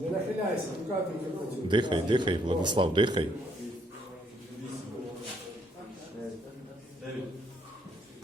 Не нахиляйся, рука тільки працює. Дихай, дихай, Владислав, дихай.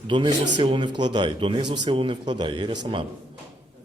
Донизу силу не вкладай, донизу силу не вкладай. Гіря сама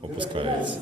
опускається.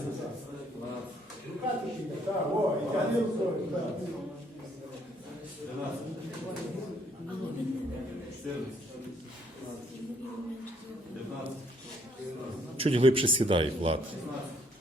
Чуть глибше сідай, Влад.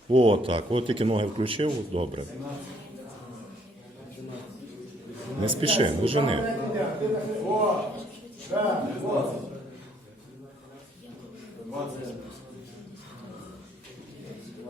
О, так. От тільки ноги включив, добре. Не спіши, не жени.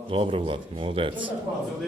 Добре, Влад, молодець. 22.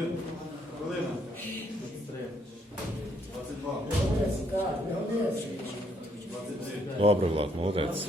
Добре, Влад, молодець.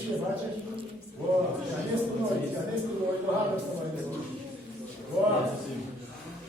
Ще бачиш? О, а не становить, а не становить, багато становить. О,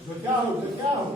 дотягу, дотягу.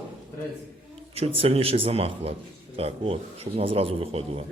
Чуть сильніший замах, Влад. Так, от, щоб вона зразу виходила.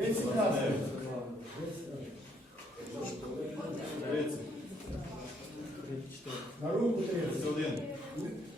На руку 31.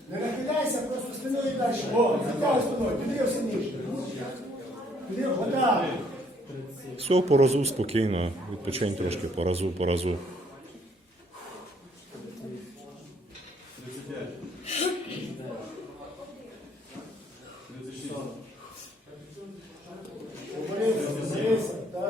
Не накидайся, просто спиною далі. О, затягуй спиною, підрив сильніше. Підрив, вода. Все, по разу спокійно. Відпочинь трошки по разу, по разу.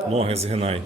Ноги згинай.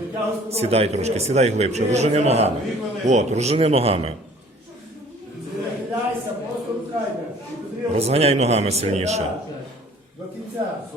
Сідай трошки, сідай глибше, розжени ногами. От, розжени ногами. Розганяй ногами сильніше. До кінця.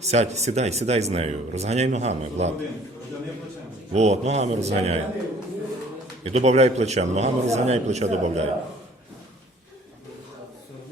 Сядь, сідай, сідай з нею. Розганяй ногами, Влад. От, ногами розганяй. І додай плечем. Ногами розганяй, плече додай.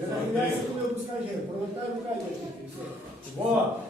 Не нахиляйся, коли опускаєш, провертай рука йде. все. Во,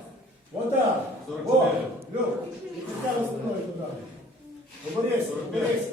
вода. Во, Люк, і підтягуй спиною туди. Поборися, поборися.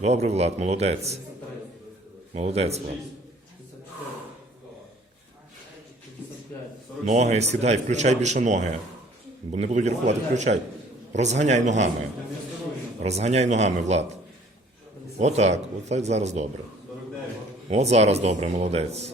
Добре, Влад, молодець. Молодець, Влад. Ноги, сідай, включай більше ноги. Бо не будуть рахувати, включай. Розганяй ногами. Розганяй ногами, Влад. Отак, отак зараз добре. От зараз добре, молодець.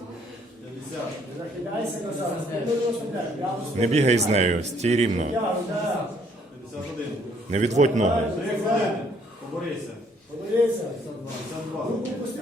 Не Не бігай з нею, стій рівно. Не відводь ногу. Поборися. Поборися.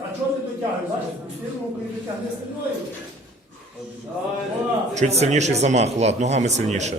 А чого ти дотягуєш? Бачиш, пусти руку дотягни спиною. Чуть сильніший замах, Влад, ногами сильніше.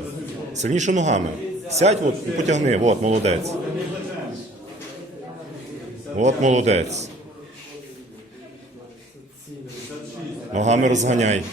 Сильніше ногами. Сядь от і потягни. От, молодець. От молодець. Ногами розганяй.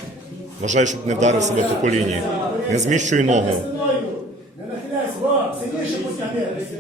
Вважай, щоб не вдарив себе по коліні. Не зміщуй ногу.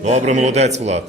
Добре, молодець, Влад.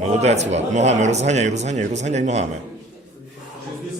Молодець, Влад. Ногами розганяй, розганяй, розганяй ногами.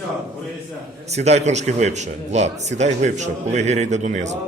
60. Борися. Сідай трошки глибше. Влад, сідай глибше, коли гиря йде донизу.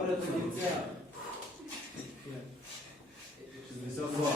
62.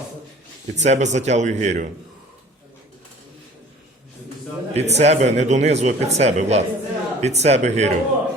Під себе затягуй гирю. Під себе, не донизу, а під себе, Влад. Під себе гирю.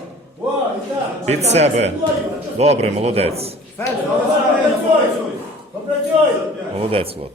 Під себе. Добре, молодець. Молодець, Влад.